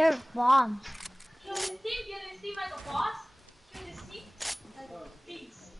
Here, bombs. Yo, this team getting Steve like a boss? Yo, this team like a beast.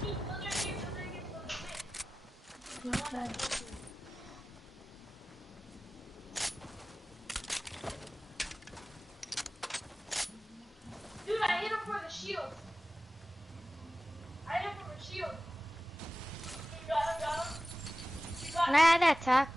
Keep those right here, those right here, those right here. Dude, I hit him for the shield. I hit him for the shield. You got him, got him. You got Can I have that attack?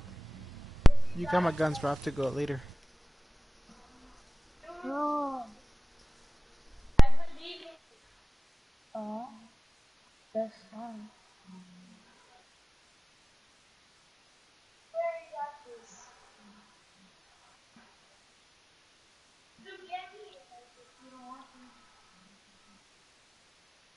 You got my guns, bro. I have to go later. No. Oh. That's fine.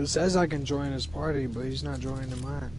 It says I can join his party, but he's not joining mine.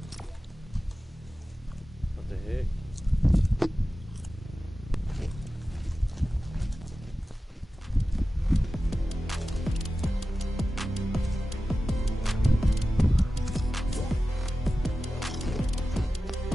What the heck?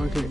Okay.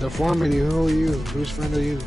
Deformity, who are you? Whose friend are you?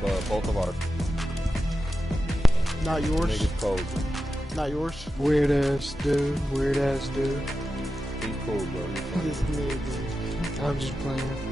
But both of our Not yours. niggas cold. Not yours. Weird ass dude. Weird ass dude. He's cool, bro. He's fine. This nigga. I'm just playing.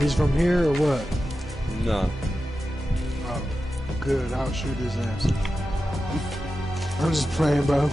He's from here or what? Nah. Oh, good. I'll shoot his ass. I'm just playing, bro.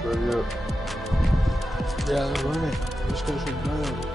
Up. Yeah, let's run it. Let's go shoot guns.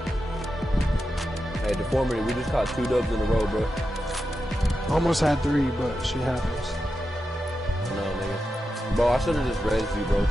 Hey, deformity. We just caught two dubs in a row, bro. Almost had three, but she happens. No, nigga. Bro, I should have just raised you, bro.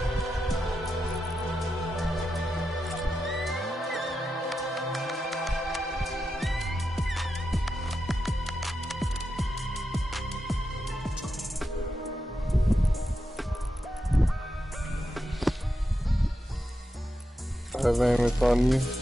On you.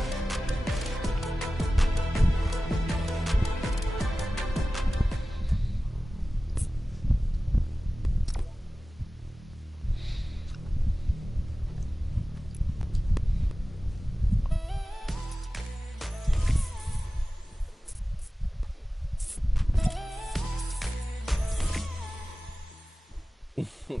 This here?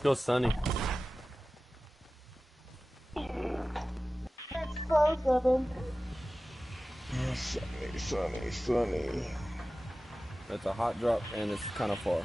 Let's go, Sunny. Sunny, sunny, sunny. That's a hot drop, and it's kind of far.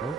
Huh?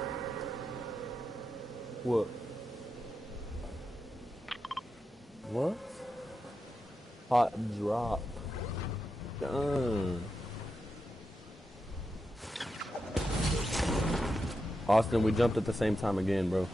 What? What? Hot drop. done. Austin, we jumped at the same time again, bro.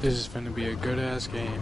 This is gonna be a good ass game.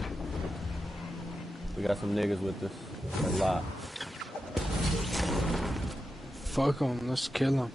We got some niggas with us. A lot. Fuck him, let's kill him.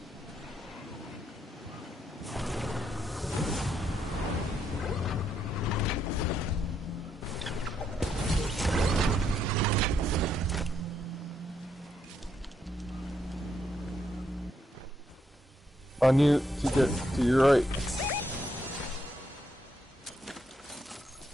On you to get to your right.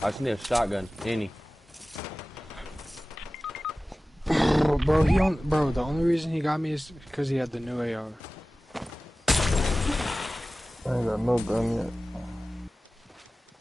I just need a shotgun. Any. Bro, bro, he on, bro, the only reason he got me is because he had the new AR. I ain't got no gun yet.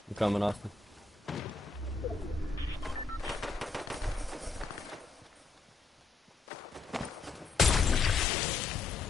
I'm coming, Austin?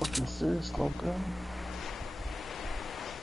Fucking serious, no gun.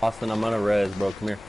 Austin, I'm on a res, bro. Come here.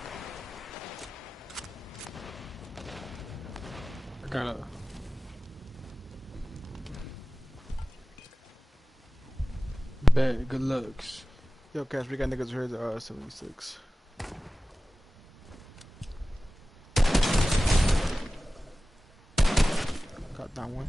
I gotta. Bet, good looks. Yo, Cash, we got niggas here at uh, 76. Got that one.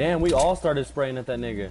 Damn, we all started spraying at that nigga.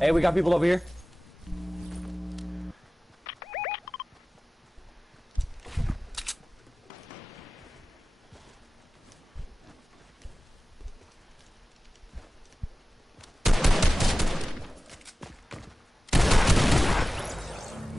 Hey, we got people over here.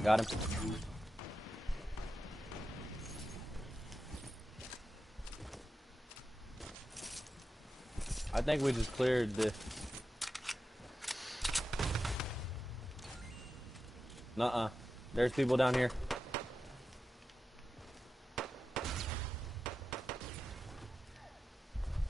Got him. I think we just cleared the. Nuh-uh. There's people down here.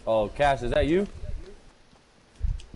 Oh, Cash, is that you?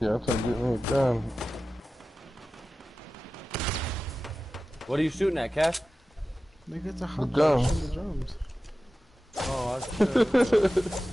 Yeah, I'm trying to oh, get me a gun. What are you shooting at, Cash? Nigga, it's a hot gun. the drums. Oh, I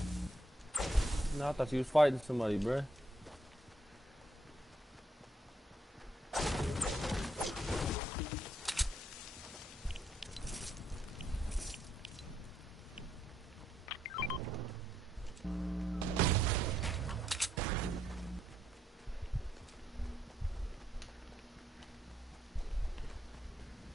No, I thought you was fighting somebody, bruh.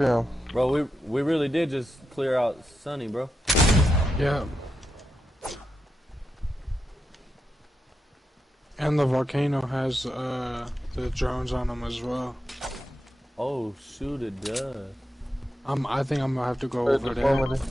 Yeah. Bro, we we really did just clear out Sunny, bro. Yeah. And the volcano has uh the drones on them as well. Oh, shoot, it does. Um, I think I'm gonna have to go Hey, over there. deformity.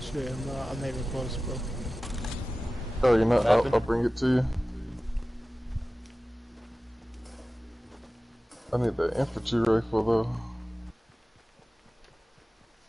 Shit, I'm not, I'm not even close, bro. Oh, you know, I'll. I'll bring it to you. I need that infantry rifle though.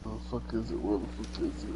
Where the fuck is it? Where the fuck is it?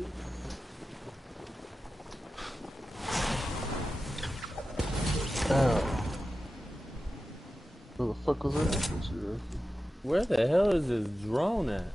Where the fuck was that infantry rifle? Where the hell is this drone at?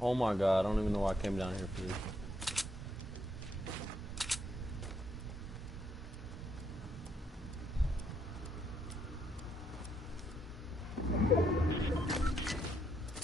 Oh my god, I don't even know why I came down here for this.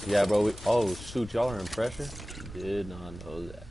Yeah, bro. We, oh, shoot. Y'all are in pressure? Did not know that.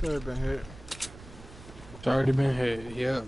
Should have been hit. It's already been hit, yeah.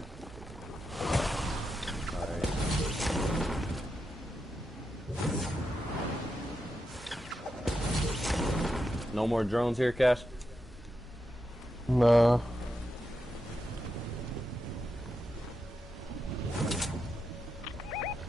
No more drones here, Cash? No.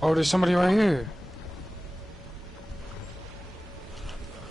Oh, there's somebody right here.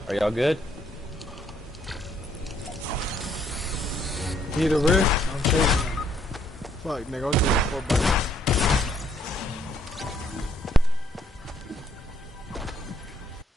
Are y'all good? Need a rift? I'm chasing him. Fuck, nigga, I was doing four by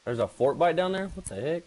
There's a Fortbyte down there? What the heck?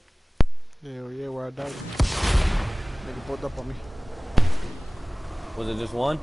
Hell yeah, where I died. Nigga pulled up on me. Was it just one?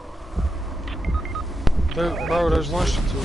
There, bro, there's one. Two.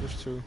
There's two.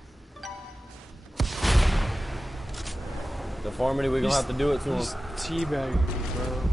Deformity, we're gonna have to do it to him. Teabagging me, bro.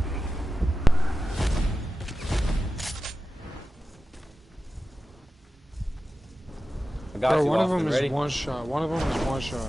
I got Bro, one of them Ready? is one shot. One of them is one shot.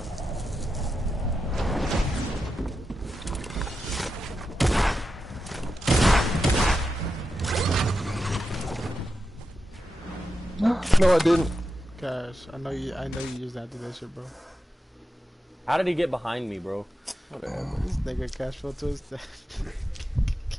No, I didn't. Cash, I know you. I know you used that to that shit, bro. How did he get behind me, bro? This nigga cash flow his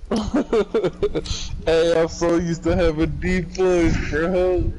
hey, I'm so used to having deep plus, bro.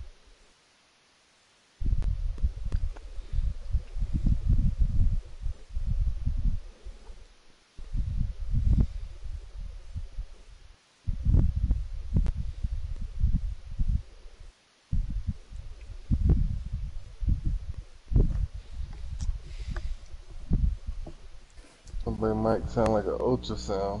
Somebody might sound like an ultrasound.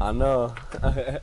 I know.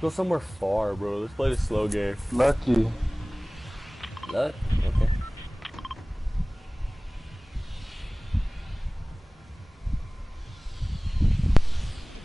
Go somewhere far, bro. Let's play the slow game. Lucky. Luck? Okay.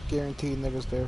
Guaranteed niggas there.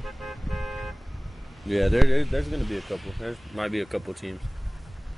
Yeah, there, there, there's gonna be a couple. There might be a couple teams.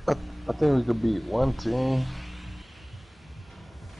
I, I think we could beat one team.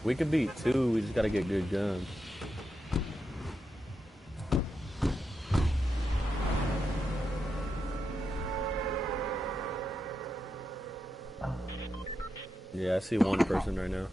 We could beat two. We just gotta get good guns. Yeah, I see one person right now.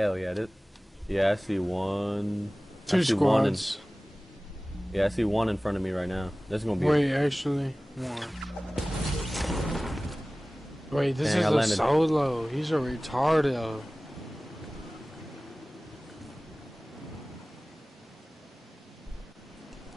Hell yeah, this, yeah, I see one. I Two see one in- squads. yeah, I see one in front of me right now. That's gonna be. Wait, actually, one. Wait, this Dang, is a solo. He's a retarded.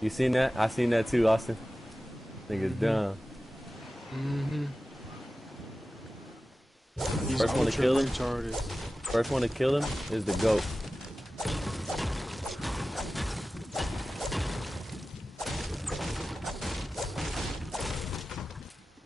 You seen that? I seen that too, Austin. Nigga's dumb. Mm-hmm. He's First one to kill him? retarded. First one to kill him is the goat.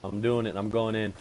I'm doing it. I'm going in.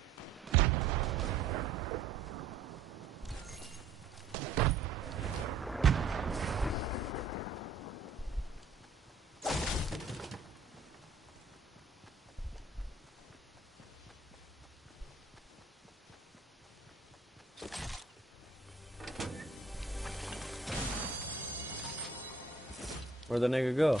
Where'd the nigga go?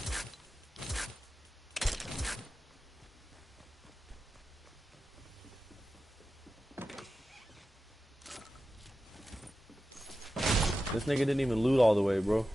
This nigga didn't even loot all the way, bro.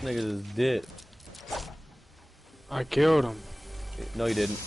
This nigga just did. I killed him. No, you didn't.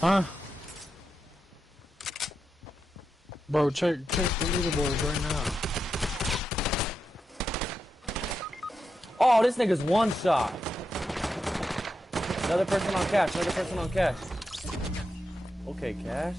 Huh? Bro, check check the leaderboards right now. Oh, this nigga's one shot. Another person on cash. Another person on cash. Okay, cash.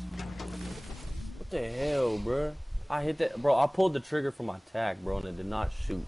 What the hell, bro? I hit that, bro. I pulled the trigger from my tag, bro, and it did not shoot.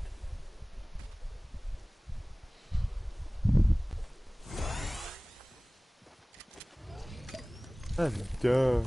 That's dumb.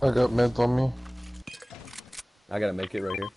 I got meds on me. I gotta make it right here.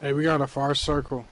Hey, we got a far circle.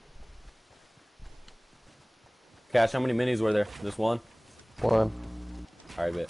Cash, how many minis were there? Just one? One. Alright, bet.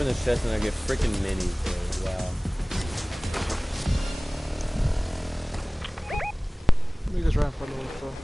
Open the chest and I get freaking minis, bro. Wow. Niggas ran for a little bit.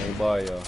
Hey, bye, yo.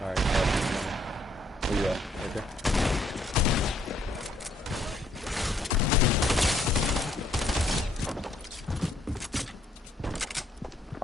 Alright, where you at? Right there.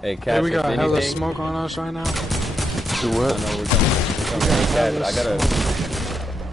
Hey, Cash, Hey, we if got hella anything- smoke on us right now. Do I what? know we're coming. We're coming. Hey, Cash, I got a,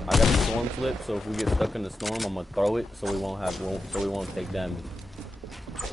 I got a storm flip, so if we get stuck in the storm, I'm gonna throw it so we won't have, so we won't take damage.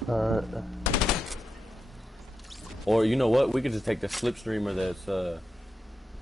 Alright. Or you know what? We could just take the slipstreamer that's uh,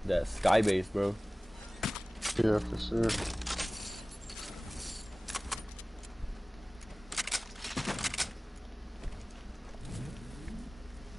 that sky base, bro. Yeah, for sure.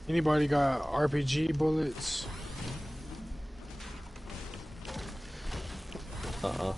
Anybody got RPG bullets? Uh-uh.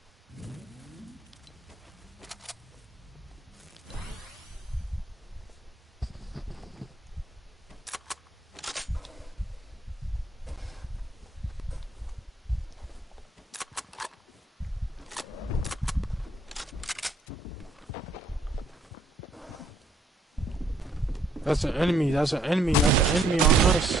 That's an enemy. That's an enemy. That's an enemy on us.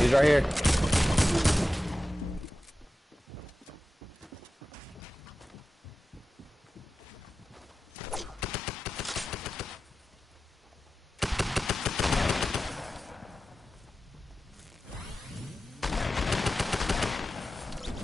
He's right here.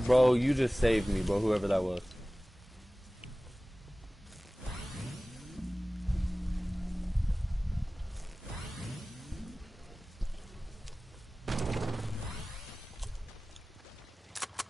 Bro, you just saved me, bro, whoever that was.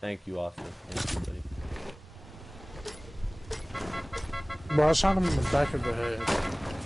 Thank you, Austin. Thank you, buddy. Well, I shot him in the back of the head.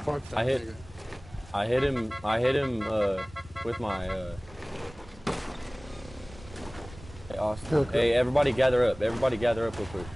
Fuck that I hit, nigga. I hit him. I hit him uh, with my. Uh... Hey, Austin. Okay. Hey, everybody, gather up. Everybody, gather up real quick.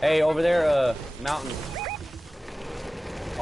Hey, over there, uh, mountain.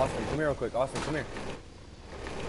Austin, come here real quick. Austin, come here.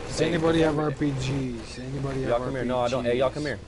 Does Hey, anybody have. RPGs? Anybody have Y'all come here. No, I don't. Hey, y'all come here.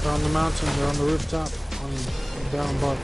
They're on the mountain. They're on the rooftop. On down above.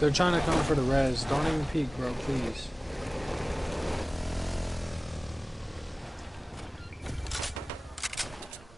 They're trying to come for the res. Don't even peek, bro. Please.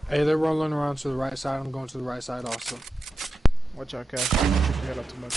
Hey, they're rolling around to the right side. I'm going to the right side also. Watch out, Cash. Don't pick your head up too much.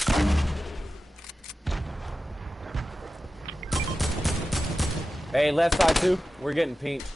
Hey, left side too. We're getting pinched.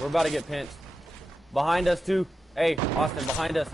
We're about to get pinched. Behind us too. Hey, Austin, behind us.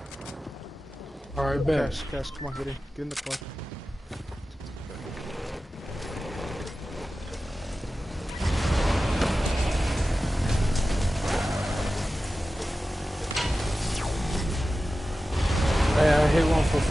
All right, bet. Cash, Cash, come on, get in. Get in the car.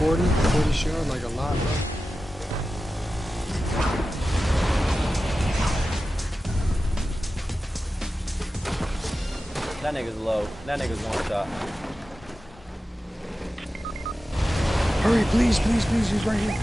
40. 40 sure, like a lot, bro. That nigga's low. That nigga's one shot. Hurry, please, please, please. He's right here.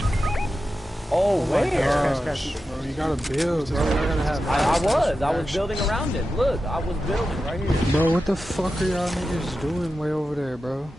Oh, oh where? Cash, cash, Gosh, bro, you gotta build, bro. You're gonna have. I, I was. I was building around it. Look, I was building right here. Bro, what the fuck are y'all niggas doing way over there, bro?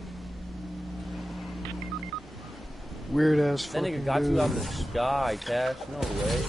Weird ass That nigga got you out the sky, Cash. No way.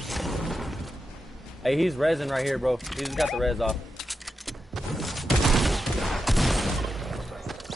Hey, he's resin right here, bro. He just got the res off.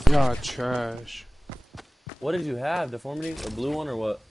Y'all trash. What did you have? Deformity? A blue one or what?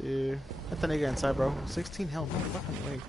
Yeah. Let that nigga inside, bro. 16 health. No fucking way.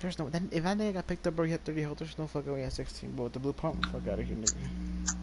There's no. Then if that nigga got picked up, bro, he had 30 health. There's no fucking way he had 16. But with the blue pump, fuck out of here, nigga.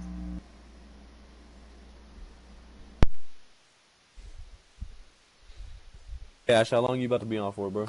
Cash, how long you about to be on for, bro?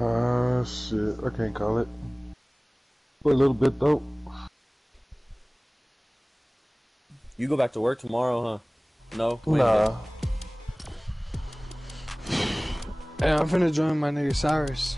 Uh, shit. I can't call it. For a little bit though. You go back to work tomorrow, huh? No? Nah. Hey, I'm finna join my nigga Cyrus.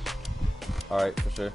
Alright, for sure.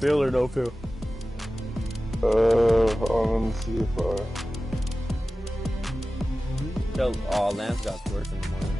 Y'all want feel or no feel? Uh, hold on, let me see if I. Tell, oh, Lance got to work in the morning.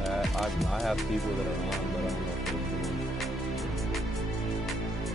Uh, I, I have people that are on, but I don't know if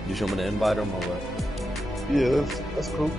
they're. You show me the invite or my what? Yeah, that's that's cool.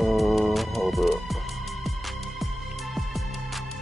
Uh, hold up.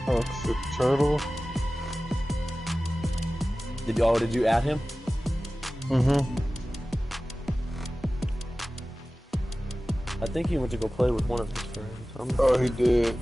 Toxic turtle. Did you? Oh, did you add him? Mm-hmm. I think he went to go play with one of his friends. I'm Oh, he did.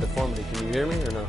deformity. Can you hear me or no?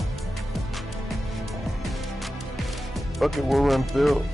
Fuck it, we'll run field.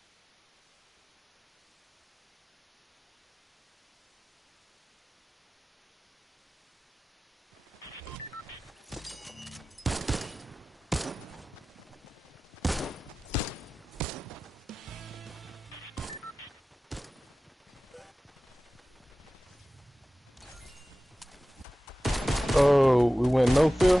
Went no fill.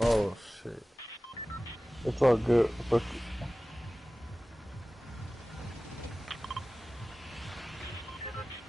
Oh shit. It's all good. Fuck it.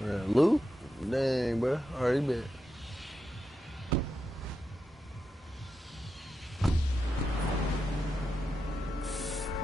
Yeah, Lou? Dang, bro. Already bet.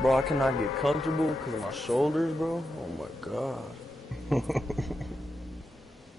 Bro, I cannot get comfortable because of my shoulders, bro. Oh my god.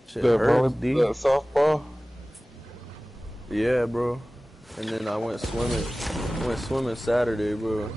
Shit That, hurts, that softball. Yeah, bro. And then I went swimming. Went swimming Saturday, bro.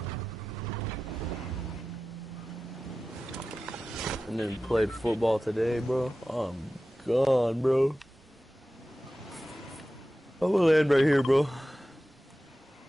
And then played football today, bro. I'm gone, bro. I'm gonna land right here, bro.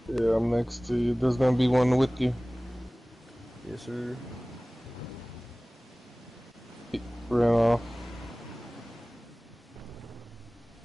Yeah, I'm next to you. There's gonna be one with you. Yes, sir. Ran off.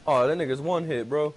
Oh, that nigga's one hit, bro.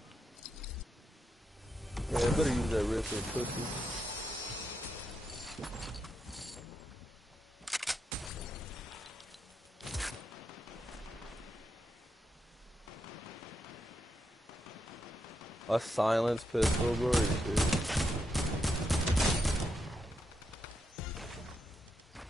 Better use that rip for pussy. A silence pistol, bro. Are you serious?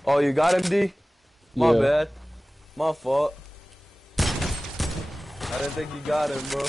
Oh, you got him, D? My Yeah. bad. My fault. I didn't think you got him, bro.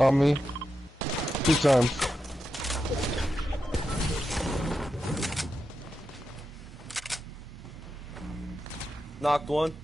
On me. Two times. Knocked one.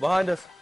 Behind us.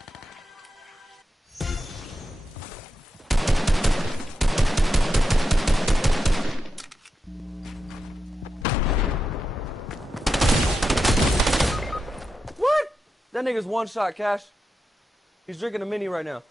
Nigga's one shot, Cash. He's drinking a mini right now.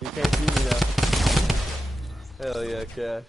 You can't see me now. Hell yeah, Cash.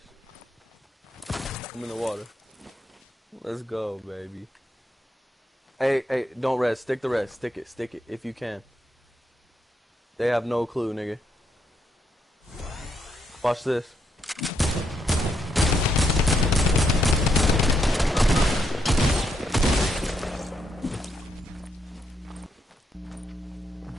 I'm in the water. Let's go, baby. Hey, hey, don't rest. Stick the rest. Stick it. Stick it if you can. They have no clue, nigga. Watch this.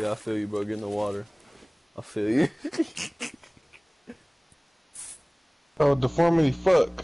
Yeah, I feel you, bro. Get in the water. I feel you. Oh, deformity. Fuck.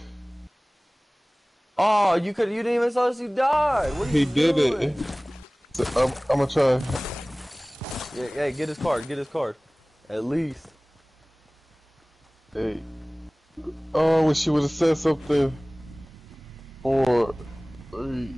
oh, you could. You didn't even tell us you died. What are He you did doing? it. I'm, I'm gonna try. Yeah, hey, get his card. Get his card. At least. Hey. Oh, I wish you would have said something. Four, three,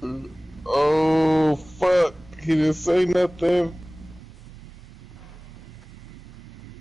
two. Oh, fuck. He didn't say nothing.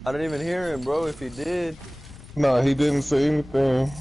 I didn't even hear him, bro. If he did. Nah, he didn't say anything.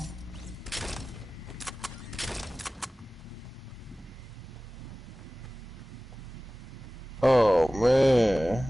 Oh, man.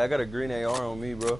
Hey, I got a green AR on me, bro.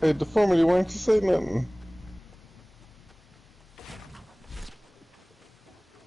Hey, Deformity, why didn't you say nothing?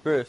Chris.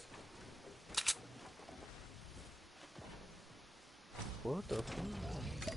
What the fuck?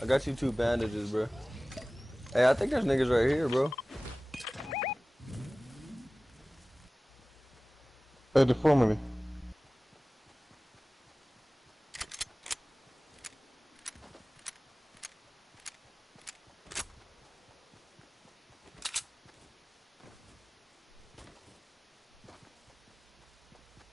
I got you two bandages, bro. Hey, I think there's niggas right here, bro. Hey, Deformity.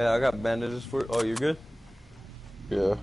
Hey, I got bandages for it. Oh, you're good? Yeah.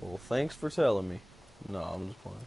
Well, thanks for telling me. No, I'm just playing.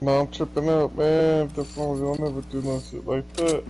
No, I'm tripping out, man. This The phone will never do no shit like that.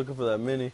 Looking for that mini.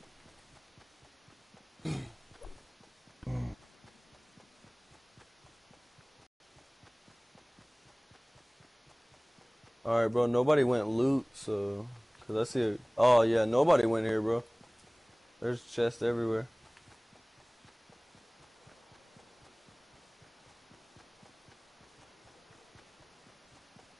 All right, bro. Nobody went loot, so cause I see. A, oh yeah, nobody went here, bro. There's chests everywhere.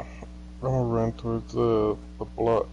I'm gonna run towards uh, the block.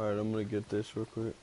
All right, I'm gonna get this real quick.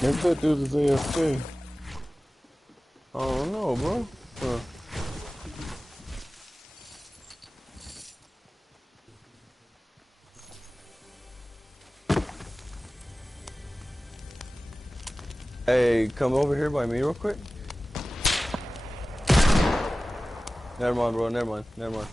Maybe that dude is AFK. I don't know, bro. Huh. Hey, come over here by me real quick. Never mind, bro. Never mind. Never mind.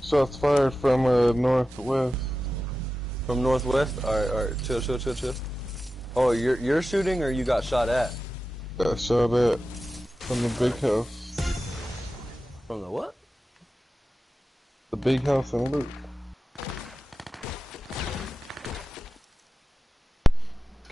Shots fired from uh, northwest. From northwest. All right, all right. Chill, chill, chill, chill. Oh, you're you're shooting or you got shot at? Got shot at from the big house. From the what? The big house in Luke.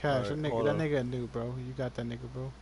Cash, Alright, that nigga, that on. nigga new, bro. You got that nigga, bro.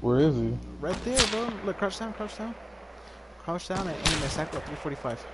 Where is he? Right there, bro. Look, crouch down, crouch down. Crouch down and aim at Sacco 345.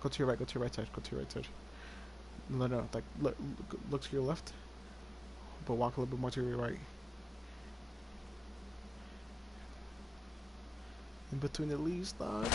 Go to your right, go to your right side, go to your right side. No, no, like, look, look, look to your left. But walk a little bit more to your right. In between the leaves, dog.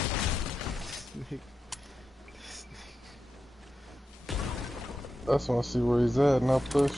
I just wanna see where he's at and I'll push.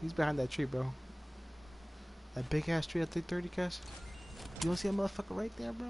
He's behind that tree, bro. That big ass tree at 330, cash. You don't see a motherfucker right there, bro?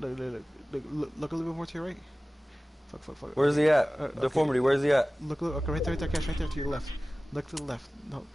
Look, look, look, look, look, look a little bit more to your right. Fuck, fuck, fuck. Where's he at? Uh, okay. Deformity. Where's he at? Look, look, okay, right there, right there, cash, right there to your left. Look to the left. No.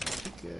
Nigga,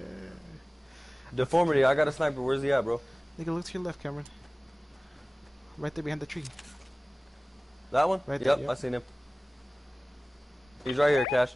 Deformity. I got a sniper. Where's he at, bro? nigga, look to your left, Cameron. Right there behind the tree. That one? Right there, yep, yep. I seen him. He's right here, Cash.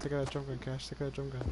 Take out that drum gun, cash. Take out that drum gun.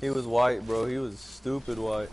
He was white, bro. He was stupid white.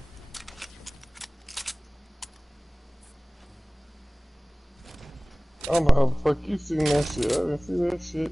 I don't know how the fuck you seen that shit. I didn't see that shit.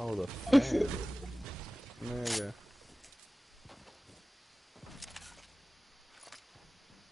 Oh, the fan. Nigga.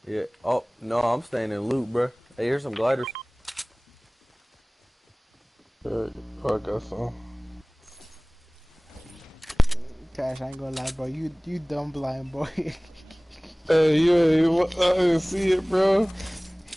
Yeah. Oh, no, I'm staying in loot, bro. Hey, here's some gliders. Alright, I got some. Cash, I ain't gonna lie, bro. You you dumb blind boy. Hey, you ain't, wa- I didn't see it, bro.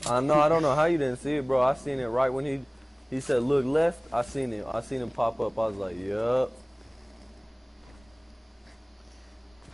I know. I don't know how you didn't see it, bro. I seen it right when he he said look left. I seen it. I seen him pop up. I was like, yup.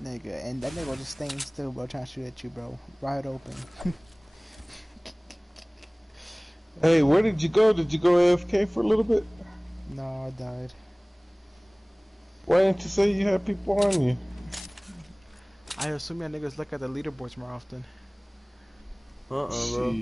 nigga, and that nigga was just staying still, bro, trying to shoot at you, bro. Wide open. Hey, where did you go? Did you go AFK for a little bit? no, I died. Why didn't you say you had people on you? I assume y'all niggas look at the leaderboards more often. Uh uh, bro.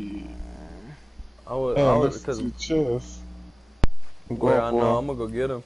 I would, I would, because. I'm where I know, him. I'm gonna go get him.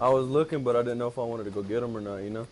I was looking, but I didn't know if I wanted to go get him or not, you know?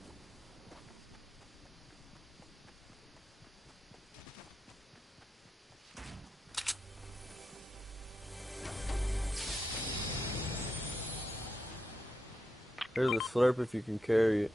There's a slurp if you can carry it.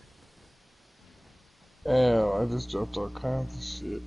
Damn, I just dropped all kinds of shit.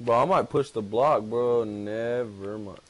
Bro, I might push the block, bro. Never mind.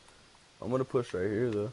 I'm gonna push right here, though.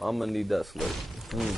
I'm gonna need that slurp. Mm.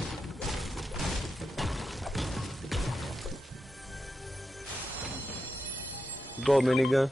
Go minigun.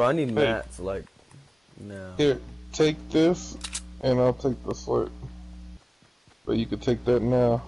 Bro, I need Hey. mats like now. Here, take this, and I'll take the slurp. But you could take that now.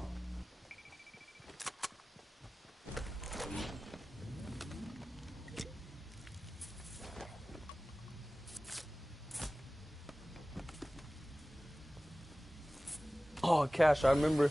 Oh, Cash, I remember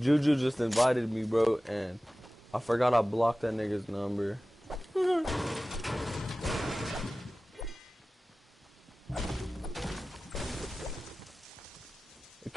Juju just invited me, bro, and I forgot I blocked that nigga's number.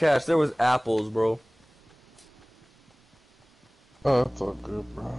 Cash, there was apples, bro. Oh, that's all good, bro.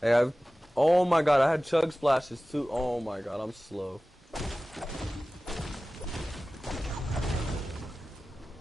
Hey, I've... oh my god, I had chug splashes too. Oh my god, I'm slow.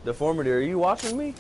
Deformity, are you watching me?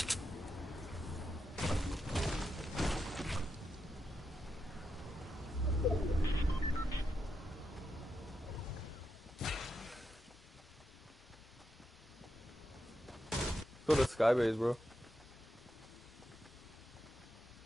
Go Skybase, bro.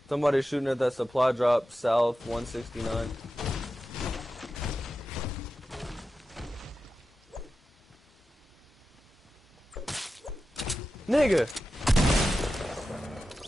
Somebody shooting at that supply drop south 169. Nigga!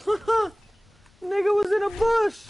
Nigga was in a bush!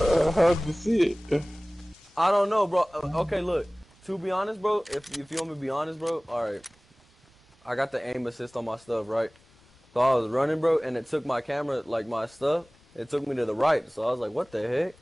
Uh, how'd you see it? I don't know, bro. Uh, Okay, look. To be honest, bro, if, if you want me to be honest, bro, alright. I got the aim assist on my stuff, right? So I was running, bro, and it took my camera, like my stuff, it took me to the right. So I was like, what the heck?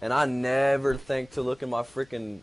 And I never think to look in my freaking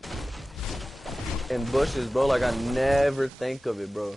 in bushes, bro. Like I never think of it, bro.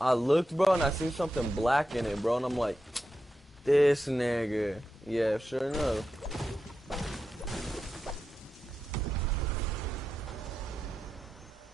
I looked, bro, and I seen something black in it, bro, and I'm like, this nigga. Yeah, sure enough.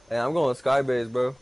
Hey, I'm going Skybase, bro.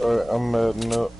Alright, I'm adding up.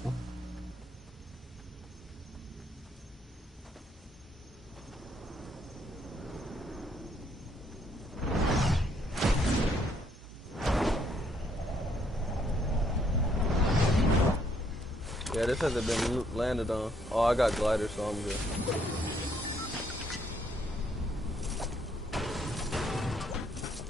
Yeah, this hasn't been landed on. Oh, I got glider, so I'm good.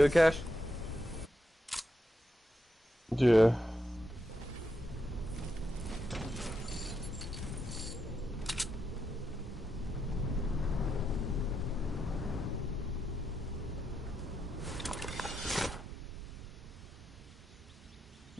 Good, Cash? Yeah.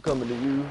Coming to you.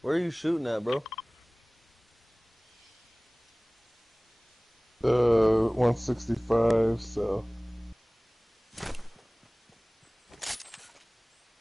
Where are you shooting at, bro? Uh, 165, so.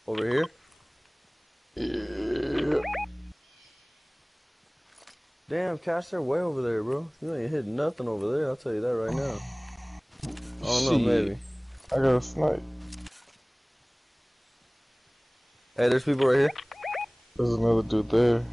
Over here? Yeah. Damn, Cash, they're way over there, bro. You ain't hitting nothing over there, I'll tell you that right now. I don't maybe. I got a snipe. Hey, there's people right here. There's another dude there.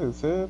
Is head?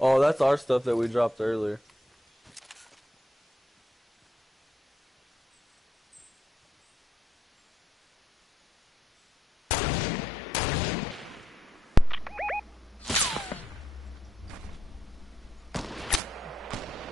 Oh, that's our stuff that we dropped earlier.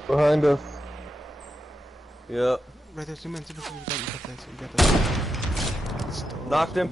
Behind us. Yep. Right there, zoom in, zoom in, zoom in. You got this, you got this. Let's go. Knocked him.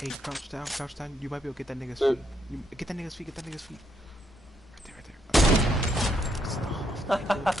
Hey, crouch down, crouch down. You might be able to get that nigga's feet. You, get that nigga's feet, get that nigga's feet. Right there, right there.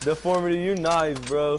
Deformity, you nice, bro.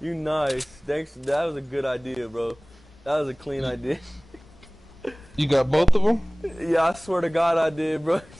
You nice. Thanks. That was a good idea, bro. That was a clean idea. You got both of them? yeah, I swear to God, I did, bro.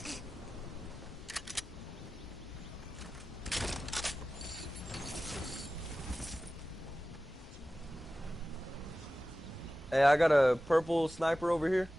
hey, I got a purple sniper over here.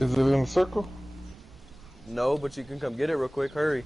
Is it in a circle? No, but you can come get it real quick. Hurry.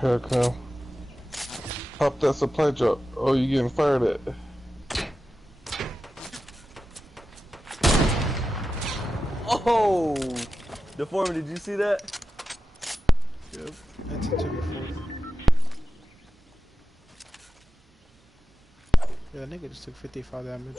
Here I come. Pop that supply drop. Oh, you getting fired at. Oh, deformity. Did you see that? Yep. That's a 2v4. Yeah, that nigga just took 55 damage.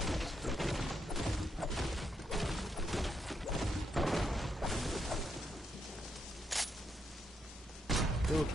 Dude,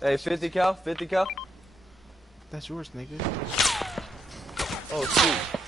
Hey, 50 cal, 50 cal. that's yours, nigga. Oh, shoot.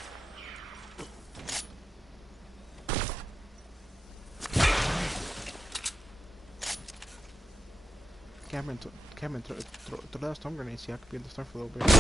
Cameron, Cameron, throw, throw, throw that storm grenade so I could be in the storm for a little bit.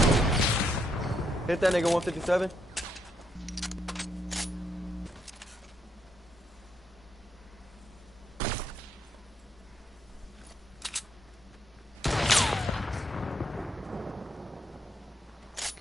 Hit that nigga 157.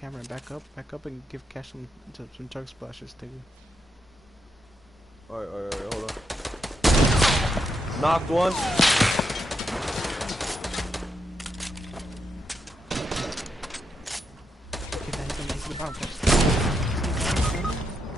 Cameron, back up, back up, and give Cash some some, some chug splashes, nigga. Alright, alright, alright, hold on. Knocked one. Get that, hit that, hit the bottom, Cash.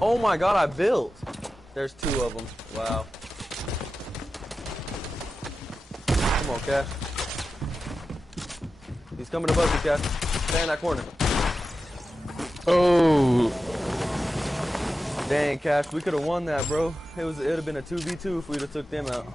Oh my god, I built. There's two of them. Wow. Come on, Cash. He's coming above you, Cash. Stay in that corner. Oh, Dang, Cash, we could have won that, bro. It was. It'd have been a 2v2 if we'd have took them out.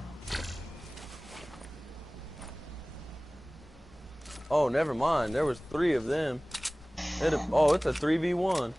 Oh, never mind. There was three of them. It'd oh, it's a 3v1.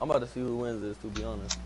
I'm about to see who wins this, to be honest.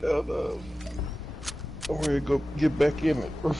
hell no. I'm ready to go get back in it.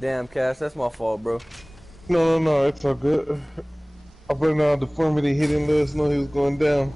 Damn, Cash, that's my fault, bro. No, no, no, it's all good. I brought out deformity. He didn't let us know he was going down.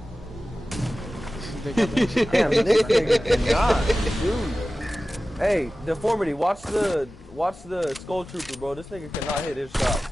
Damn, nigga cannot, dude. Hey, deformity, watch the watch the skull trooper, bro. This nigga cannot hit his shot.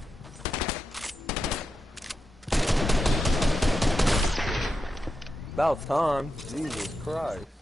About time, Jesus Christ.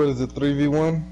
What is it, 3v1?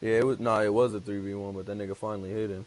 Yeah, it was nah, it was a three v one, but that nigga finally hit him.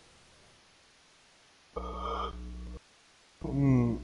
Hmm.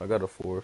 I got a four.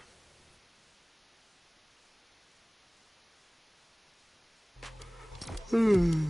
Hmm.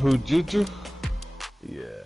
Who, Juju? Yeah.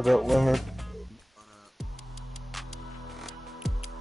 I got Leonard.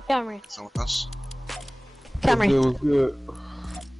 Camry. Someone else? It Camry. was good.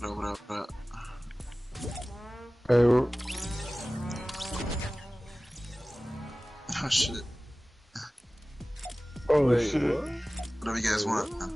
No, what up, what up? Hey, we're- Oh shit. oh Wait, shit. what? Whatever you guys want.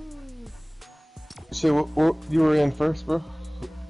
She Shit, what, what, you were in first, bro.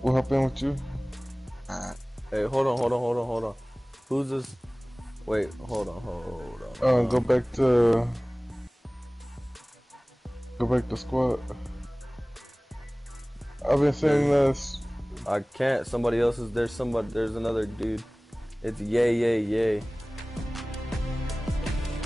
We'll hop in with you. Alright. Hey, hold on, hold on, hold on, hold on. Who's this? Wait, hold on, hold on. Uh, go back to. Go back to squad. I've been saying this. I can't. Somebody else is there. Somebody. There's another dude. It's yay, yay, yay.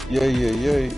Yay, yay, yay.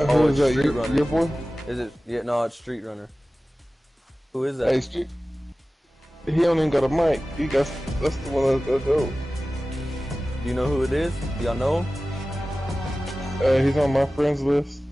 Oh, Who is that? Street Your, Runner. your boy? Is it? Yeah, no, it's Street Runner. Who is that? Hey, Street. He don't even got a mic. He got. That's the one that, that go. Do you know who it is? Do y'all know? Uh, he's on my friends list.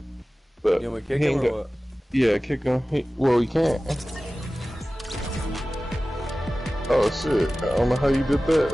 But You want to kick him or got- what? Yeah, kick him. He, well, he can't. Oh shit! I don't know how you did that.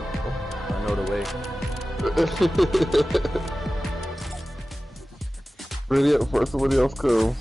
I know the way. Ready up before somebody else comes.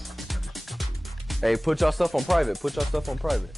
Hey, put y'all stuff on private. Put y'all stuff on private.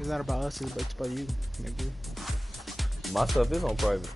It's not about us, it's about, it's about you, nigga. My stuff is on private.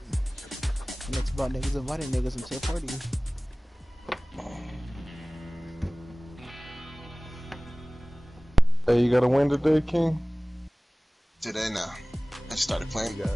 And it's about niggas inviting niggas into a party. Hey, you got a win today, King? Today now. I just started playing. got.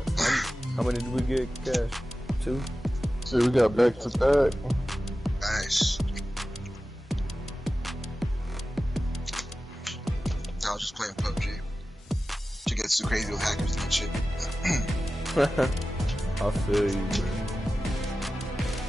How many did we get? Cash. Two. Shit, we got back to back. Nice. I was just playing PUBG. Get too crazy with hackers and shit. I feel you, man.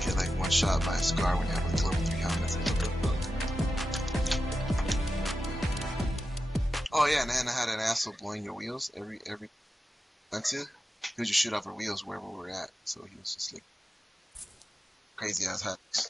Get like one shot by a scar when you have like level 300. Oh yeah, and then I had an asshole blowing your wheels every every until he would just shoot off our wheels wherever we were at. So he was just like crazy ass hacks.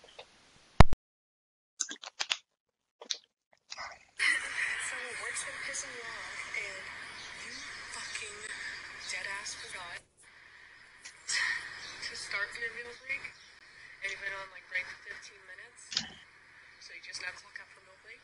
Someone work's been pissing you off, and you fucking dead ass forgot your meal break, and you've been on like break for 15 minutes, so you just now clock out for meal break.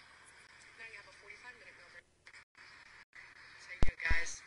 Now you have a 45 minute meal break. That's how you do it, guys.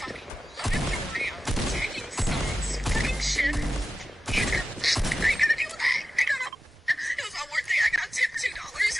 Fucking look at the video. Taking someone's fucking shit. I ain't gonna deal with that. I got a. It was all worth it. I got tipped two dollars.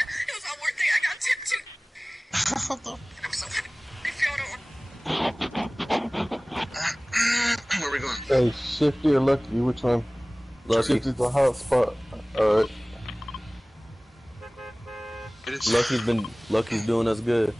it was all worth it. I got tipped two. I'm so happy. If y'all don't. Where we going? Hey, Shifty or Lucky? Which one? Lucky. Shifty's a hot spot. Alright. Lucky's been. Lucky's doing us good.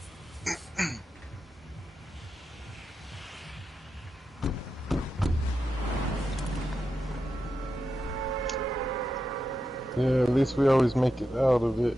Yeah, at least we always make it out of it.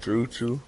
True, true.